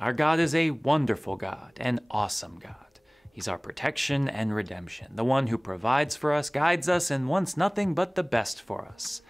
Our God is a wonderful God, an awesome God. He's our protection and redemption, the one who provides for us, guides us, and wants nothing but the best for us.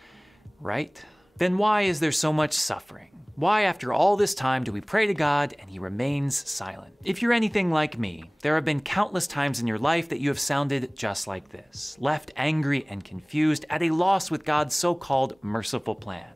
Right? Then why is there so much suffering? Why, after all this time, do we pray to God and He remains silent? If you're anything like me, there have been countless times in your life that you have sounded just like this, left angry and confused, at a loss with God's so called merciful plan.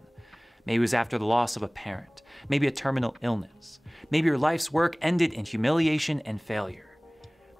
Maybe it was after the loss of a parent, maybe a terminal illness, maybe your life's work ended in humiliation and failure.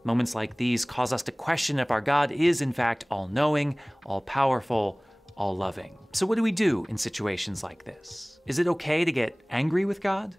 Moments like these cause us to question if our God is, in fact, all knowing, all powerful, all loving. So, what do we do in situations like this? Is it okay to get angry with God?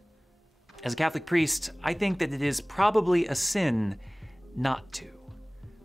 As a Catholic priest, I think that it is probably a sin not to.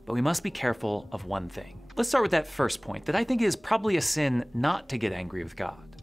But we must be careful of one thing. Let's start with that first point that I think it is probably a sin not to get angry with God.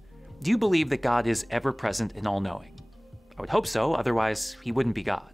Do you believe that God is ever present and all knowing? I would hope so, otherwise, he wouldn't be God.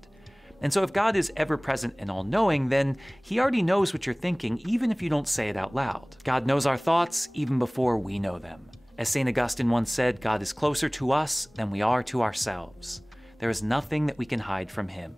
And so, if God is ever present and all knowing, then He already knows what you're thinking, even if you don't say it out loud. God knows our thoughts even before we know them. As St. Augustine once said, God is closer to us than we are to ourselves. There is nothing that we can hide from Him.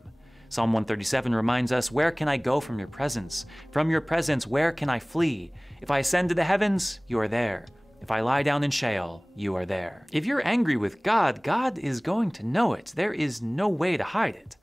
Psalm 137 reminds us, Where can I go from your presence? From your presence, where can I flee? If I ascend to the heavens, you are there. If I lie down in Sheol, you are there. If you're angry with God, God is going to know it. There is no way to hide it.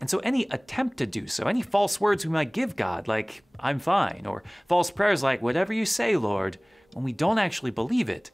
And so any attempt to do so, any false words we might give God, like, I'm fine, or false prayers like, whatever you say, Lord, when we don't actually believe it,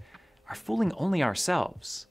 are fooling only ourselves.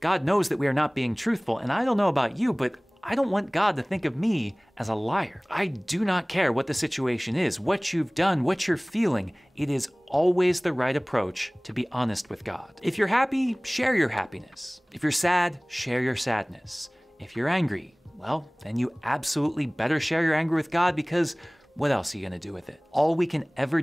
God knows that we are not being truthful, and I don't know about you, but I don't want God to think of me as a liar. I do not care what the situation is, what you've done, what you're feeling. It is always the right approach to be honest with God. If you're happy, share your happiness. If you're sad, share your sadness. If you're angry, well, then you absolutely better share your anger with God because what else are you going to do with it? All we can ever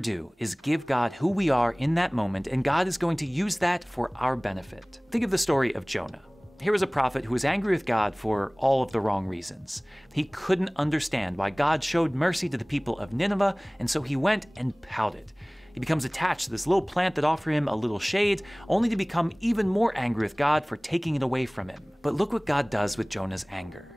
do is give God who we are in that moment, and God is going to use that for our benefit. Think of the story of Jonah. Here was a prophet who was angry with God for all of the wrong reasons. He couldn't understand why God showed mercy to the people of Nineveh, and so he went and pouted. He becomes attached to this little plant that offered him a little shade, only to become even more angry with God for taking it away from him. But look what God does with Jonah's anger.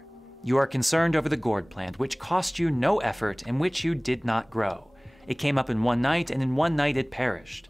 You are concerned over the gourd plant, which cost you no effort and which you did not grow. It came up in one night, and in one night it perished.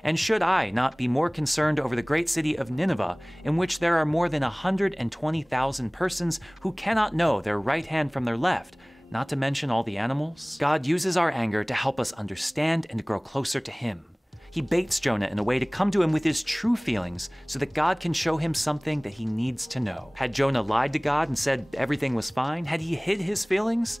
And should I not be more concerned over the great city of Nineveh, in which there are more than a 120,000 persons who cannot know their right hand from their left, not to mention all the animals? God uses our anger to help us understand and grow closer to Him. He baits Jonah in a way to come to him with his true feelings so that God can show him something that he needs to know. Had Jonah lied to God and said everything was fine, had he hid his feelings,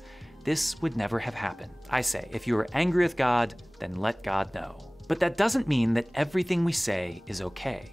this would never have happened. I say, if you are angry with God, then let God know. But that doesn't mean that everything we say is okay.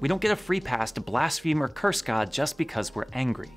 We don't get a free pass to blaspheme or curse God just because we're angry.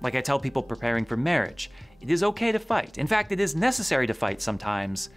Like I tell people preparing for marriage, it is okay to fight. In fact, it is necessary to fight sometimes,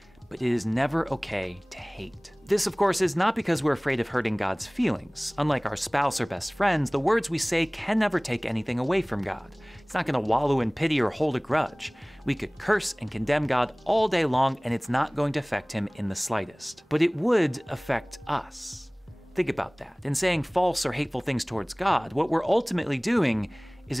but it is never okay to hate. This, of course, is not because we're afraid of hurting God's feelings. Unlike our spouse or best friends, the words we say can never take anything away from God. It's not going to wallow in pity or hold a grudge. We could curse and condemn God all day long, and it's not going to affect him in the slightest. But it would affect us. Think about that. In saying false or hateful things towards God, what we're ultimately doing is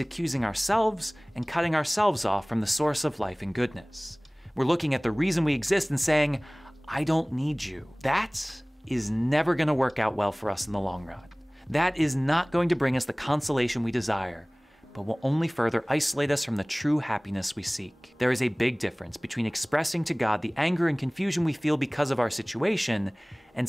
accusing ourselves and cutting ourselves off from the source of life and goodness. We're looking at the reason we exist and saying, I don't need you. That is never going to work out well for us in the long run. That is not going to bring us the consolation we desire, but will only further isolate us from the true happiness we seek. There is a big difference between expressing to God the anger and confusion we feel because of our situation and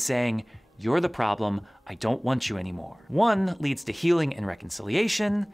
saying, You're the problem, I don't want you anymore. One leads to healing and reconciliation,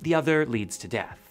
the other leads to death.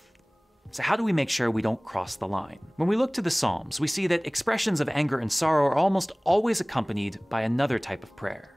So, how do we make sure we don't cross the line? When we look to the Psalms, we see that expressions of anger and sorrow are almost always accompanied by another type of prayer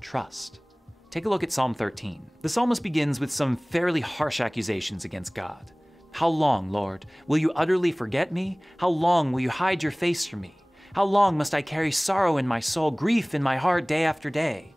trust. Take a look at Psalm 13. The psalmist begins with some fairly harsh accusations against God. How long, Lord, will you utterly forget me? How long will you hide your face from me? How long must I carry sorrow in my soul, grief in my heart day after day?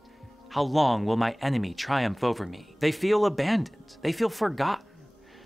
How long will my enemy triumph over me? They feel abandoned. They feel forgotten.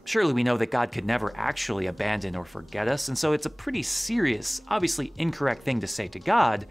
Surely we know that God could never actually abandon or forget us, and so it's a pretty serious, obviously incorrect thing to say to God,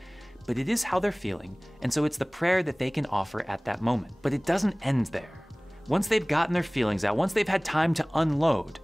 but it is how they're feeling, and so it's the prayer that they can offer at that moment. But it doesn't end there. Once they've gotten their feelings out, once they've had time to unload,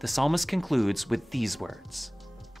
the psalmist concludes with these words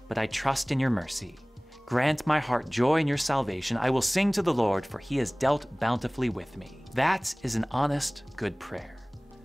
But I trust in your mercy. Grant my heart joy in your salvation. I will sing to the Lord, for he has dealt bountifully with me. That is an honest, good prayer.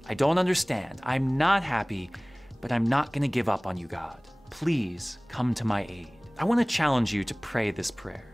I don't understand. I'm not happy, but I'm not going to give up on you, God. Please come to my aid. I want to challenge you to pray this prayer.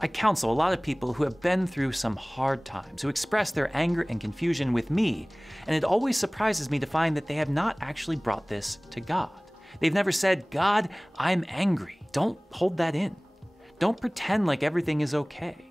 I counsel a lot of people who have been through some hard times, who express their anger and confusion with me, and it always surprises me to find that they have not actually brought this to God. They've never said, God, I'm angry. Don't hold that in. Don't pretend like everything is okay.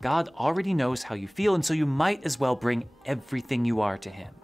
God already knows how you feel, and so you might as well bring everything you are to Him.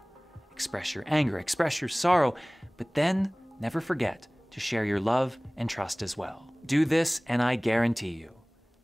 Express your anger, express your sorrow, but then never forget to share your love and trust as well. Do this, and I guarantee you,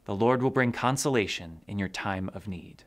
the Lord will bring consolation in your time of need.